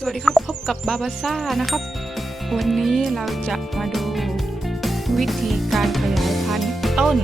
สวัสดีครับพบกับบาบาซ่านะครับ วันนี้เราจะมาดูวิธีการขยายพันธุ์ต้น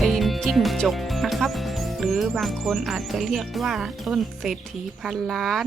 ตีนจิ้งจกนะครับ หรือบางคนอาจจะเรียกว่าต้นเศรษฐีพันล้าน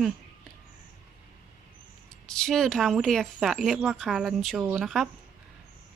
ชื่อทางวิทยาศาสตร์เรียกว่าคารันโชนะครับ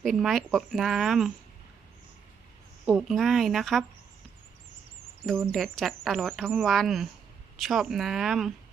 เป็นไม้อวบน้ำปลูกง่ายนะครับ โดนแดดจัดตลอดทั้งวัน ชอบน้ำ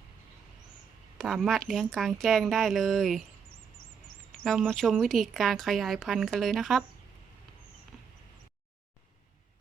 สามารถเลี้ยงกลางแจ้งได้เลย เรามาชมวิธีการขยายพันธุ์กันเลยนะครับ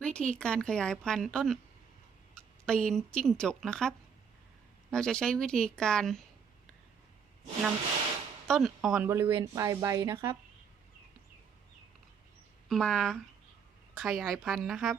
วิธีการขยายพันธุ์ต้นตีนจิ้งจกนะครับ เราจะใช้วิธีการนำต้นอ่อนบริเวณปลายใบนะครับ มาขยายพันธุ์นะครับ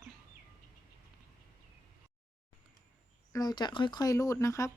เราจะค่อยๆรูดนะครับ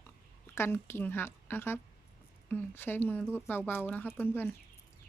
กันกิ่งหักนะครับใช้มือรูดเบาๆนะครับ เพื่อน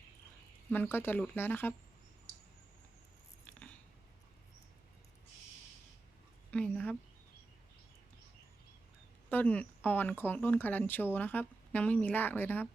ๆ มันก็จะหลุดแล้วนะครับนี่นะครับ ต้นอ่อนของต้นคารันโชนะครับ ยังไม่มีรากเลยนะครับ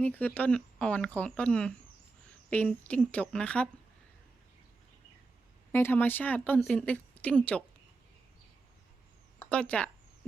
นี่คือต้นอ่อนของต้นตีนจิ้งจกนะครับ ในธรรมชาติต้นตีนจิ้งจก ก็จะ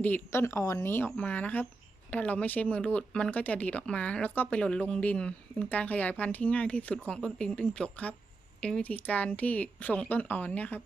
ดีดต้นอ่อนนี้ออกมานะครับ ถ้าเราไม่ใช้มือรูดมันก็จะดีดออกมา แล้วก็ไปหล่นลงดิน เป็นการขยายพันธุ์ที่ง่ายที่สุดของต้นตีนตึ้งจกครับเป็นวิธีการที่ส่งต้นอ่อนเนี่ยครับ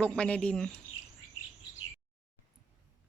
ลงไปในดิน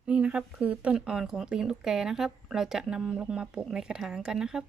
นี่นะครับคือต้นอ่อนของตีนตุ๊กแกนะครับ เราจะนำลงมาปลูกในกระถางกันนะครับ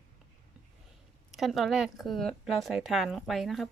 ขั้นตอนแรกคือเราใส่ถ่านลงไปนะครับ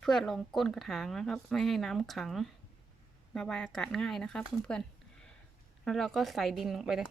เพื่อรองก้นกระถางนะครับ ไม่ให้น้ำขัง ระบายอากาศง่ายนะคะเพื่อนๆ แล้วเราก็ใส่ดินลงไปเลย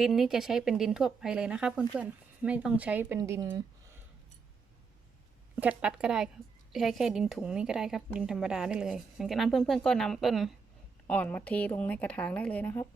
ดินนี้จะใช้เป็นดินทั่วไปเลยนะคะเพื่อนๆ ไม่ต้องใช้เป็นดินแคตตัสก็ได้ครับ ใช้แค่ดินถุงนี่ก็ได้ครับ ดินธรรมดาได้เลยหลังจากนั้นเพื่อนๆก็นำต้นอ่อนมาเทลงในกระถางได้เลยนะครับ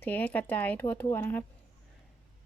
เทให้กระจายทั่วๆนะครับ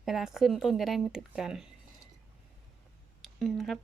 เวลาขึ้นต้นจะได้ไม่ติดกันนะครับ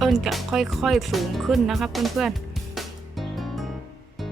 ต้นจะค่อยๆสูงขึ้นนะครับ เพื่อน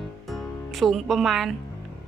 ๆ สูงประมาณ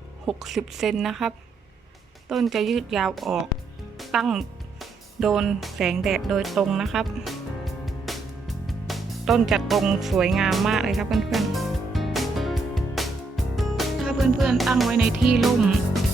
60 เซนนะครับ ต้นจะยืดยาวออกตั้งโดนแสงแดดโดยตรงนะครับ ต้นจะตรงสวยงามมากเลยครับเพื่อนๆ ถ้าเพื่อนๆตั้งไว้ในที่ร่ม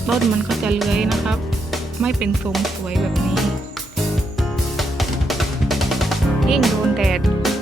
ต้นมันก็จะเลื้อยนะครับ ไม่เป็นทรงสวยแบบนี้ ยิ่งโดนแดด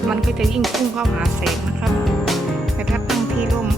มันก็จะยิ่งพุ่งเข้าหาแสงนะครับ แต่ถ้าตั้งที่ร่ม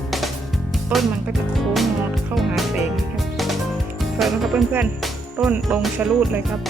ต้นมันก็จะโค้งงอเข้าหาแสงนะครับสวยไหมครับเพื่อนๆ ต้นตรงชะลูดเลยครับ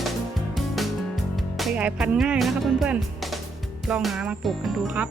ขยายพันธุ์ง่ายนะครับเพื่อนๆ ลองหามาปลูกกันดูครับ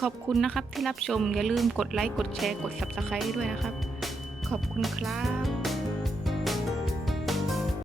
ขอบคุณนะครับที่รับชมอย่าลืมกดไลค์ กดแชร์ กด Subscribe ด้วยนะครับ ขอบคุณครับ